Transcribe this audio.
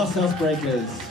You, the Glasshouse Breakers.